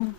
嗯。